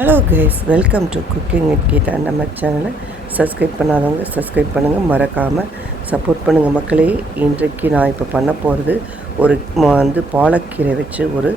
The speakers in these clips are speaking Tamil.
Hello guys welcome to cooking it Geetha நம்ம சேனலை சப்ஸ்கிரைப் பண்ணாதவங்க சப்ஸ்கிரைப் பண்ணுங்கள் மறக்காமல் சப்போர்ட் பண்ணுங்கள் மக்களே. இன்றைக்கு நான் இப்போ பண்ண போகிறது ஒரு வந்து பாலக்கீரை வச்சு ஒரு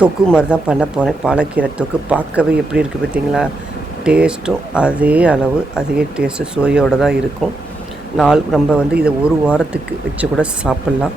தொக்கு மாதிரி தான் பண்ண போகிறேன் பாலக்கீரை தொக்கு பார்க்கவே எப்படி இருக்குது பார்த்தீங்களா? டேஸ்ட்டும் அதே அளவு அதே டேஸ்ட்டு சுவையோடு தான் இருக்கும். நாள் நம்ம வந்து இதை ஒரு வாரத்துக்கு வச்சு கூட சாப்பிட்லாம்.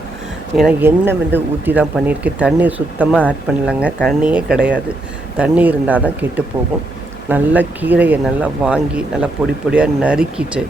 ஏன்னா எண்ணெய் வந்து ஊற்றி தான் பண்ணியிருக்கேன் தண்ணி சுத்தமாக ஆட் பண்ணலங்க. தண்ணியே கிடையாது. தண்ணி இருந்தால் தான் கெட்டு போகும். நல்லா கீரையை நல்லா வாங்கி நல்லா பொடி பொடியாக நறுக்கிட்டு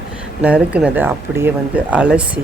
நறுக்குனதை அப்படியே வந்து அலசி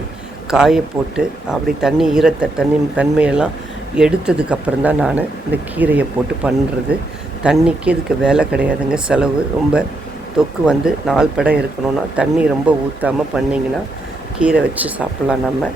காய போட்டு அப்படி தண்ணி ஈரத்த தண்ணி தன்மையெல்லாம் எடுத்ததுக்கப்புறம் தான் நான் இந்த கீரையை போட்டு பண்ணுறது தண்ணிக்கு இதுக்கு வேலை கிடையாதுங்க. செலவு ரொம்ப தொக்கு வந்து நாலு படம் இருக்கணும்னா தண்ணி ரொம்ப ஊற்றாமல் பண்ணிங்கன்னா கீரை வச்சு சாப்பிட்லாம் நம்ம.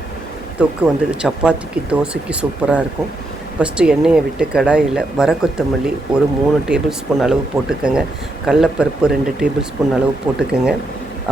தொக்கு வந்து சப்பாத்திக்கு தோசைக்கு சூப்பராக இருக்கும். ஃபஸ்ட்டு எண்ணெயை விட்டு கடாயில் வர கொத்தமல்லி ஒரு மூணு டேபிள் ஸ்பூன் அளவு போட்டுக்கோங்க. கடலப்பருப்பு ரெண்டு டேபிள் ஸ்பூன் அளவு போட்டுக்கோங்க.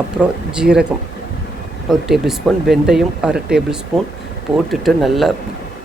அப்புறம் ஜீரகம் ஒரு டேபிள் ஸ்பூன் வெந்தயம் அரை டேபிள் ஸ்பூன் போட்டுட்டு நல்லா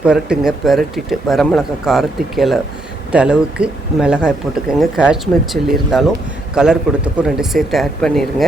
பெரட்டுங்க. பெரட்டிட்டு வரமிளகாய் காரத்துக்கு தளவுக்கு அளவுக்கு மிளகாய் போட்டுக்கோங்க. காஷ்மீர் சில்லி இருந்தாலும் கலர் கொடுத்துக்கும் ரெண்டு சேர்த்து ஆட் பண்ணிடுங்க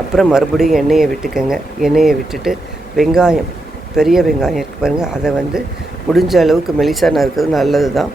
அப்புறம் மறுபடியும் எண்ணெயை விட்டுக்கோங்க. எண்ணெயை விட்டுட்டு வெங்காயம் பெரிய வெங்காயம் இருக்குது பாருங்கள் அதை வந்து முடிஞ்ச அளவுக்கு மெலிசா நறுக்கிறது நல்லது தான்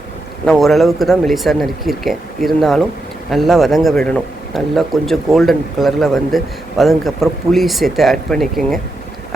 நான் ஓரளவுக்கு தான் மெலிசா நறுக்கியிருக்கேன். இருந்தாலும் நல்லா வதங்க விடணும். நல்லா கொஞ்சம் கோல்டன் கலரில் வந்து வதங்க அப்புறம் புளி சேர்த்து ஆட் பண்ணிக்கோங்க.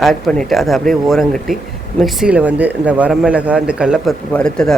ஆட் பண்ணிவிட்டு அதை அப்படியே ஓரங்கட்டி மிக்சியில் வந்து இந்த வரமிளகாய் இந்த கடலப்பருப்பு வறுத்ததை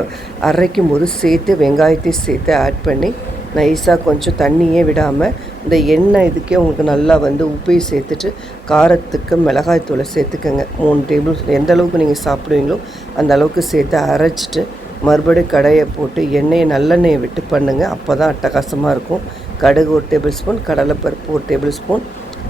அரைக்கும் போது சேர்த்து வெங்காயத்தையும் சேர்த்து ஆட் பண்ணி நைஸாக கொஞ்சம் தண்ணியே விடாமல் இந்த எண்ணெய் இதுக்கே உங்களுக்கு நல்லா வந்து உப்பையும் சேர்த்துட்டு காரத்துக்கு மிளகாய் தூளை சேர்த்துக்கோங்க. மூணு டேபிள் எந்த அளவுக்கு நீங்கள் சாப்பிடுவீங்களோ அந்த அளவுக்கு சேர்த்து அரைச்சிட்டு மறுபடியும் கடையை போட்டு எண்ணெயை நல்லெண்ணெயை விட்டு பண்ணுங்கள் அப்போ தான் அட்டகாசமாக இருக்கும். கடுகு ஒரு டேபிள் ஸ்பூன் கடலைப்பருப்பு ஒரு டேபிள் ஸ்பூன்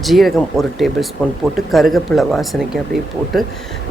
ஜீரகம் ஒரு டேபிள் ஸ்பூன் போட்டு கருகப்பிலை வாசனைக்கு அப்படியே போட்டு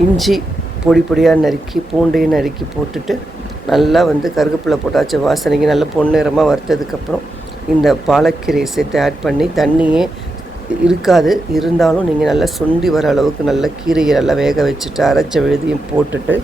இஞ்சி பொடி பொடியாக நறுக்கி பூண்டையும் நறுக்கி போட்டுட்டு நல்லா வந்து கருகப்பில் போட்டாச்சு வாசனைக்கு நல்லா பொன்னிறமாக வறுத்ததுக்கப்புறம் இந்த பாலக்கீரை சேர்த்து ஆட் பண்ணி தண்ணியே இருக்காது. இருந்தாலும் நீங்கள் நல்லா சுண்டி வர அளவுக்கு நல்லா கீரையை நல்லா வேக வச்சுட்டு அரைச்ச விழுதியும் போட்டுட்டு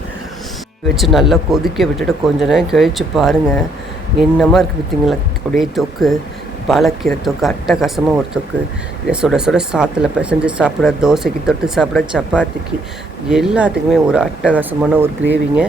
வச்சு நல்லா கொதிக்க விட்டுட்டு கொஞ்ச நேரம் கழித்து பாருங்கள் என்னமாக இருக்குது பார்த்தீங்களா அப்படியே தொக்கு. பாலக்கீரை தொக்கு அட்டகாசமாக ஒரு தொக்கு இதை சுட சுட சாத்தில் பிசைஞ்சு சாப்பிட தோசைக்கு தொட்டு சாப்பிட சப்பாத்திக்கு எல்லாத்துக்குமே ஒரு அட்டகாசமான ஒரு கிரேவிங்க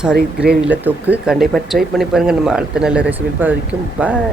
சாரி கிரேவியில் தொக்கு. கண்டிப்பாக ட்ரை பண்ணி பாருங்கள் நம்ம அடுத்த நல்ல ரெசிபி வரைக்கும் பாய்